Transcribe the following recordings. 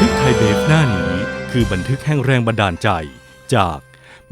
ทึกไทยเบฟหน้านี้คือบันทึกแห่งแรงบันดาลใจจาก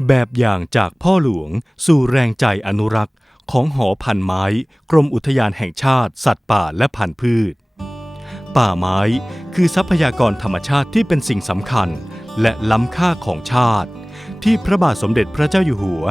แบบอย่างจากพ่อหลวงสู่แรงใจอนุรักษ์ ของหอพันไม้ กรมอุทยานแห่งชาติ สัตว์ป่าและพันธุ์พืช ป่าไม้คือทรัพยากรธรรมชาติที่เป็นสิ่งสำคัญ และล้ำค่าของชาติ ที่พระบาทสมเด็จพระเจ้าอยู่หัว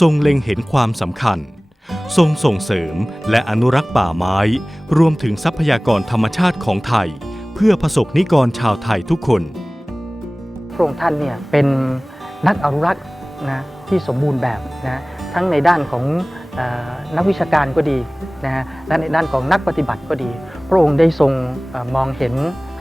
ทรงเล็งเห็นความสำคัญ ทรงส่งเสริมและอนุรักษ์ป่าไม้ รวมถึงทรัพยากรธรรมชาติของไทย เพื่อประสบนิกรชาวไทยทุกคน พระองค์ท่านเนี่ยเป็นนักอนุรักษ์นะที่สมบูรณ์แบบนะทั้งในด้านของนักวิชาการก็ดีนะฮะและในด้านของนักปฏิบัติก็ดี พระองค์ได้ทรงมองเห็น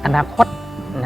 อนาคต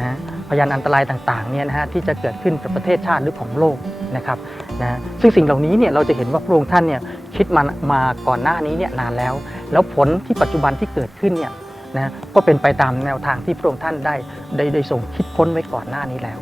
นะพยานอันตรายต่างๆเนี่ยนะฮะที่จะเกิดขึ้นกับประเทศชาติหรือของโลกนะครับนะซึ่งสิ่งเหล่านี้เนี่ยเราจะเห็นว่าพระองค์ท่านเนี่ยคิดมามาก่อนหน้านี้เนี่ยนานแล้ว แล้วผลที่ปัจจุบันที่เกิดขึ้นเนี่ย นะก็เป็นไปตามแนวทางที่พระองค์ท่านได้ได้ได้ทรงคิดค้นไว้ก่อนหน้านี้แล้ว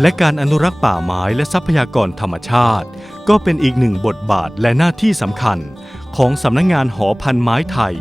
และการอนุรักษ์ป่าไม้และทรัพยากรธรรมชาติ ก็เป็นอีกหนึ่งบทบาทและหน้าที่สำคัญ ของสำนักงงานหอพันไม้ไทย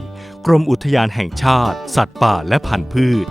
กรมอุทยานแห่งชาติ สัตว์ป่าและพันธุ์พืช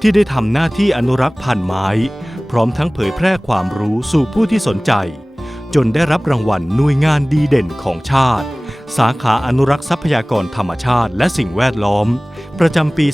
ที่ได้ทำหน้าที่อนุรักษ์พันไม้ พร้อมทั้งเผยแพร่ความรู้สู่ผู้ที่สนใจ จนได้รับรางวัลหน่วยงานดีเด่นของชาติ สาขาอนุรักษ์ทรัพยากรธรรมชาติและสิ่งแวดล้อม ประจำปี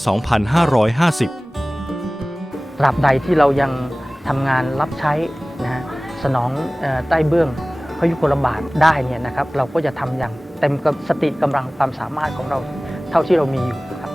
2550 ตราบใดที่เรายังทำงานรับใช้นะฮะสนองเออใต้เบื้องพระยุคลบาทได้เนี่ยนะครับเราก็จะทำอย่างเต็มกับสติกำลังความสามารถของเราเท่าที่เรามีอยู่ครับ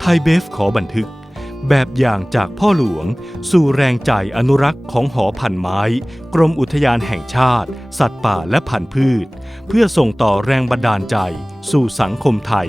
ไทยเบฟขอบันทึก แบบอย่างจากพ่อหลวง สู่แรงใจอนุรักษ์ของหอพันไม้ กรมอุทยานแห่งชาติ สัตว์ป่าและพันธุ์พืช เพื่อส่งต่อแรงบันดาลใจ สู่สังคมไทย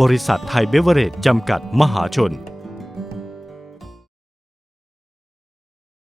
บริษัทไทยเบเวอเรจจำกัดมหาชน